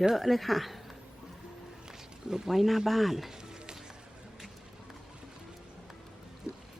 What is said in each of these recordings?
เยอะเลยค่ะหลบไว้หน้าบ้าน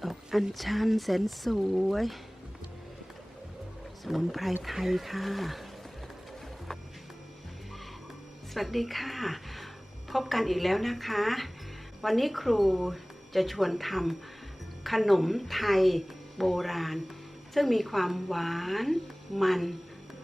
ดอกอัญชันแสนสวย สมุนไพรไทยค่ะ สวัสดีค่ะ พบกันอีกแล้วนะคะ วันนี้ครูจะชวนทำขนมไทยโบราณ ซึ่งมีความหวาน มัน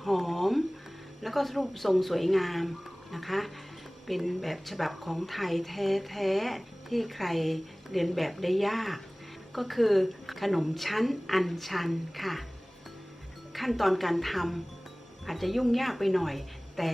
หอม แล้วก็รูปทรงสวยงามนะคะ เป็นแบบฉบับของไทยแท้ๆที่ใครเรียนแบบได้ยาก ก็คือขนมชั้นอันชันค่ะ ขั้นตอนการทำอาจจะยุ่งยากไปหน่อย แต่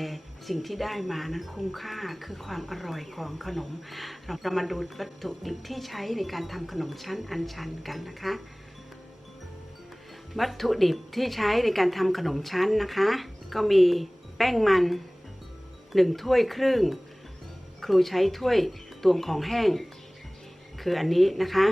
สิ่งที่ได้มานั้นคุ้มค่าคือความอร่อยของขนม เรามาดูวัตถุดิบที่ใช้ในการทำขนมชั้นอันชันกันนะคะ วัตถุดิบที่ใช้ในการทำขนมชั้นนะคะ ก็มี แป้งมัน 1 ถ้วยครึ่ง ครูใช้ถ้วยตวงของแห้ง คืออันนี้นะคะ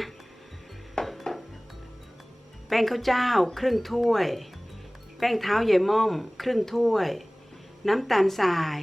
แป้งข้าวเจ้าครึ่งถ้วย แป้งเท้าเยายม่อม ครึ่งถ้วย น้ำตาลทราย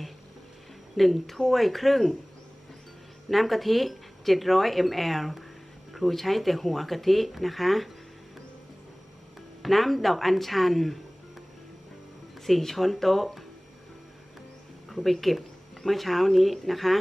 1 ถ้วยครึ่ง น้ำกะทิ 700 ml ครูใช้แต่หัวกะทินะคะ น้ำดอกอัญชัน 4 ช้อนโต๊ะ ครูไปเก็บเมื่อเช้านี้นะคะ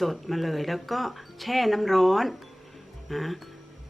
สดๆมาเลยแล้วก็แช่น้ำร้อนนะ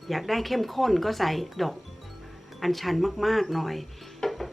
อยากได้เข้มข้นก็ใส่ดอกอัญชันมากๆหน่อย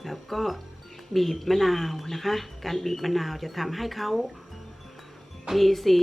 แล้วก็บีบมะนาวนะคะ การบีบมะนาวจะทำให้เขามีสี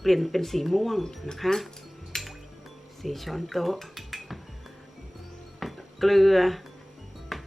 เปลี่ยนเป็นสีม่วงนะคะ สีช้อนโต๊ะ เกลือ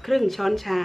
ครึ่งช้อนชา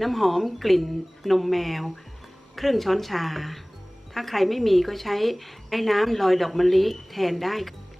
น้ำหอมกลิ่นนมแมวครึ่งช้อนชา ถ้าใครไม่มีก็ใช้ไอ้น้ำลอยดอกมะลิแทนได้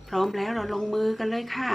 พร้อมแล้วเราลงมือกันเลยค่ะ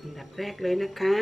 อันดับแรกเลยนะคะ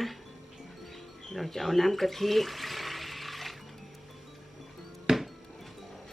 เราจะเอาน้ำกะทิ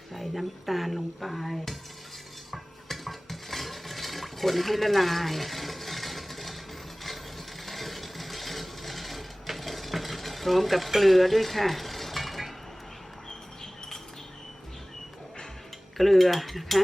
ใส่น้ำตาลลงไป คนให้ละลาย พร้อมกับเกลือด้วยค่ะ เกลือนะคะ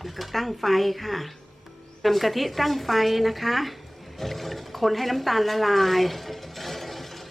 แล้วก็ตั้งไฟค่ะนำกะทิตั้งไฟนะคะ คนให้น้ำตาลละลาย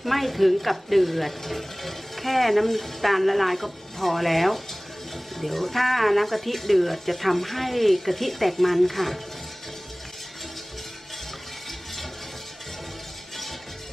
ไม่ถึงกับเดือด แค่น้ำตาลละลายก็พอแล้ว เดี๋ยวถ้าน้ำกะทิเดือดจะทำให้กะทิแตกมันค่ะ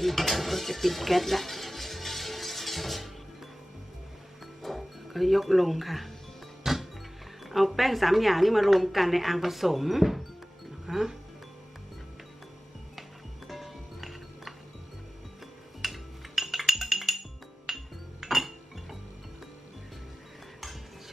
นี่ก็จะปิดแก๊สละก็ยกลงค่ะ เอาแป้งสามอย่างนี้มารวมกันในอ่างผสมนะคะ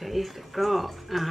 ใช้ตะกร้ออ่า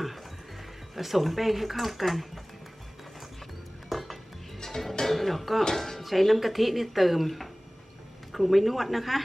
ผสมแป้งให้เข้ากัน แล้วเราก็ใช้น้ำกะทินี่เติม ครูไม่นวดนะคะ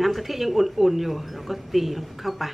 น้ำกะทิยังอุ่นๆอยู่ เราก็ตีเข้าไป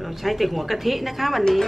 เราใช้แต่หัวกะทินะคะวันนี้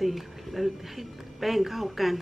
ตีแล้วให้แป้งเข้ากัน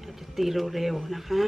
เราจะตีเร็วๆนะคะ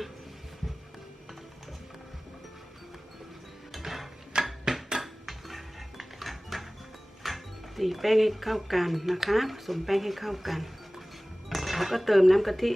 ีแป้งให้เข้ากันนะคะ ผสมแป้งให้เข้ากัน แล้วก็เติมน้ำกะทิ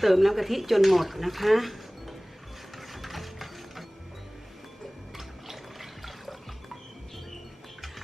เติมน้ำกะทิจนหมดนะคะ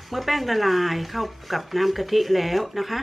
เมื่อแป้งละลายเข้ากับน้ำกะทิแล้วนะคะ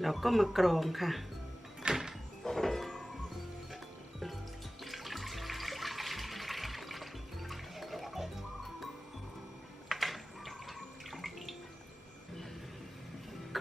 เราก็มากรองค่ะ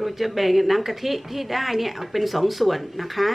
ครูจะแบ่งน้ำกะทิที่ได้เนี่ยเอาเป็นสองส่วนนะคะ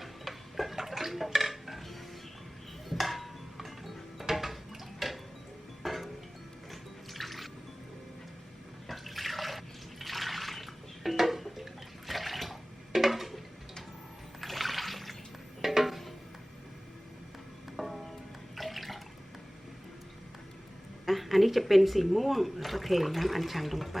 อันนี้จะเป็นสีม่วงแล้วก็เทน้ำอัญชันลงไป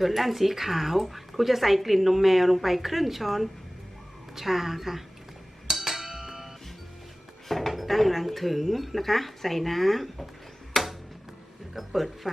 ส่วนด้านสีขาวครูจะใส่กลิ่นนมแมวลงไปครึ่งช้อนชาค่ะ ตั้งรังถึงนะคะ ใส่น้ำแล้วก็เปิดไฟ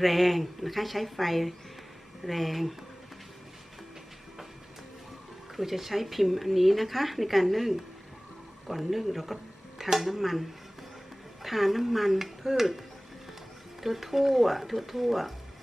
แรงนะคะ ใช้ไฟแรง ครูจะใช้พิมพ์อันนี้นะคะ ในการนึ่งก่อนนึ่งเราก็ทานน้ำมัน ทานน้ำมันพืชทั่วทั่วทั่วทั่ว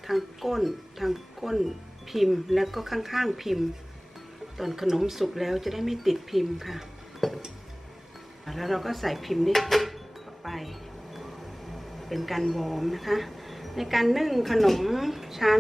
ทางก้นทางก้นพิมพ์ แล้วก็ข้างๆพิมพ์ ตอนขนมสุกแล้วจะได้ไม่ติดพิมพ์ค่ะ แล้วเราก็ใส่พิมพ์นี้เข้าไป เป็นการวอร์มนะคะ ในการนึ่งขนมชั้น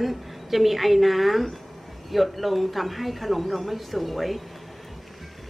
จะมีไอ้น้ำหยดลงทำให้ขนมเราไม่สวย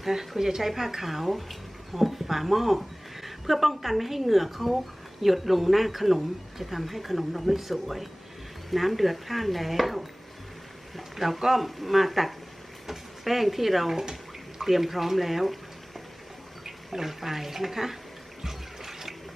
นะคุณจะใช้ผ้าขาวห่อฝาหม้อเพื่อป้องกันไม่ให้เหงื่อเขาหยดลงหน้าขนมจะทำให้ขนมเราไม่สวย น้ำเดือดพล่านแล้ว เราก็มาตักแป้งที่เราเตรียมพร้อมแล้ว ลงไปนะคะ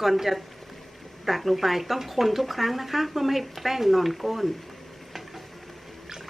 ก่อนจะตักลงไปต้องคนทุกครั้งนะคะ เพื่อไม่ให้แป้งนอนก้น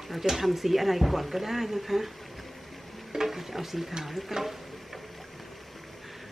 เราจะทำสีอะไรก่อนก็ได้นะคะเราจะเอาสีขาวแล้วกัน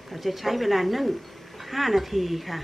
เราจะใช้เวลานึ่ง5นาทีค่ะ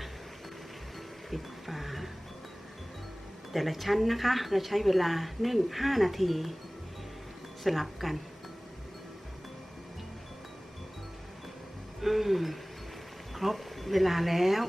แต่ละชั้นนะคะ เราใช้เวลานึ่ง5นาที สลับกัน อืมครบเวลาแล้ว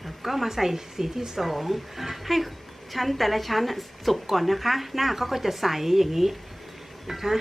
แล้วก็มาใส่สีที่สองให้ชั้นแต่ละชั้นสุกก่อนนะคะ หน้าเขาก็จะใสอย่างนี้นะคะ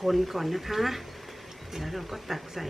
คนก่อนนะคะ แล้วเราก็ตักใส่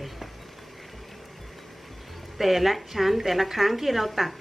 แต่ละชั้นแต่ละครั้งที่เราตัก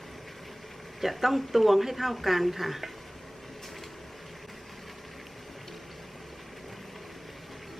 จะต้องตวงให้เท่ากันค่ะ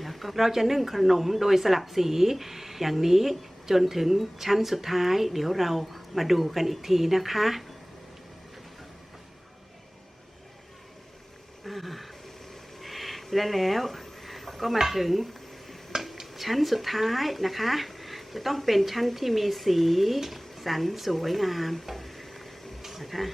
แล้วก็เราจะนึ่งขนมโดยสลับสี อย่างนี้จนถึงชั้นสุดท้าย เดี๋ยวเรามาดูกันอีกทีนะคะและแล้วก็มาถึงชั้นสุดท้ายนะคะ จะต้องเป็นชั้นที่มีสีสันสวยงาม นะคะ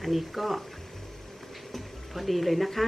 อันนี้ก็พอดีเลยนะคะ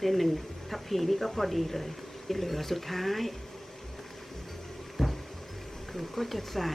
ในหนึ่งทัพพีนี่ก็พอดีเลยที่เหลือสุดท้ายครูก็จะใส่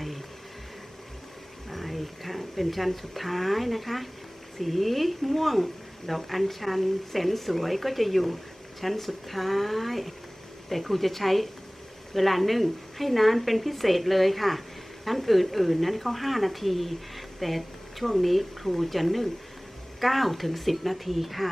ไปค่ะเป็นชั้นสุดท้ายนะคะ สีม่วงดอกอัญชันแสนสวยก็จะอยู่ชั้นสุดท้าย แต่ครูจะใช้เวลานึ่งให้นานเป็นพิเศษเลยค่ะนั้นอื่นๆนั้นเขา5นาที แต่ ช่วงนี้ครูจะนึ่ง9ถึง10 นาทีค่ะ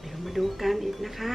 เดี๋ยวมาดูกันอีกนะคะ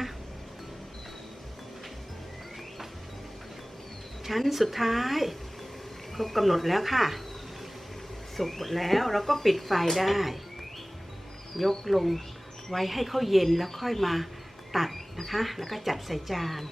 ชั้นสุดท้ายครบกำหนดแล้วค่ะ สุกหมดแล้วเราก็ปิดไฟได้ ยกลงไว้ให้เขาเย็นแล้วค่อยมาตัดนะคะ แล้วก็จัดใส่จาน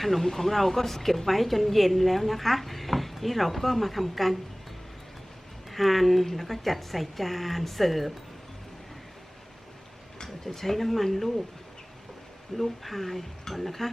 ขนมของเราก็เก็บไว้จนเย็นแล้วนะคะ นี่เราก็มาทำการ หั่นแล้วก็จัดใส่จานเสิร์ฟเราจะใช้น้ำมันลูกลูกพายก่อนนะคะ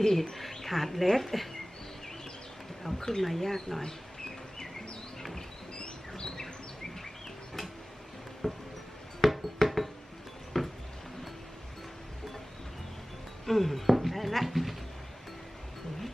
ดีถาดเล็ก เอาขึ้นมายากหน่อย อืมได้ละสวย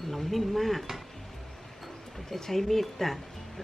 ขนมนิ่มมากก็จะใช้มีดตัด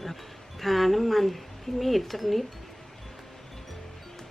แล้วทาน้ำมันที่มีดสักนิด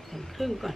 ใส่ครึ่งก่อน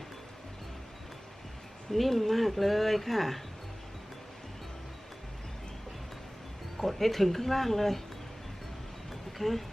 นิ่มมากเลยค่ะ กดให้ถึงข้างล่างเลยนะคะ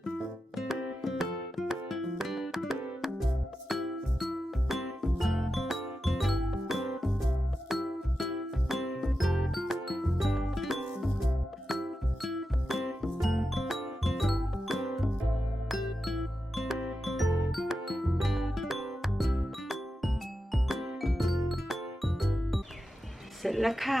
เสร็จแล้วค่ะ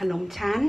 ขนมชั้น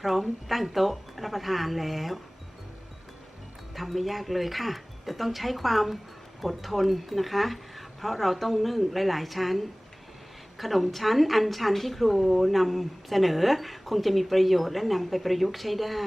พร้อมตั้งโต๊ะรับประทานแล้วทำไม่ยากเลยค่ะ แต่ต้องใช้ความอดทนนะคะ เพราะเราต้องนึ่งหลาย ๆ ชั้น ขนมชั้นอันชันที่ครูนำเสนอคงจะมีประโยชน์และนำไปประยุกต์ใช้ได้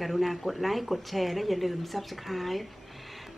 กรุณากดไลค์กดแชร์และอย่าลืม Subscribe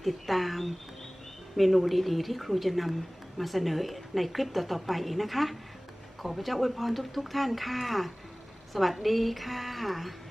ติดตามเมนูดี ๆ ที่ครูจะนำมาเสนอในคลิปต่อ ๆ ไปอีกนะคะ ขอพระเจ้าอวยพรทุก ๆ ท่านค่ะ สวัสดีค่ะ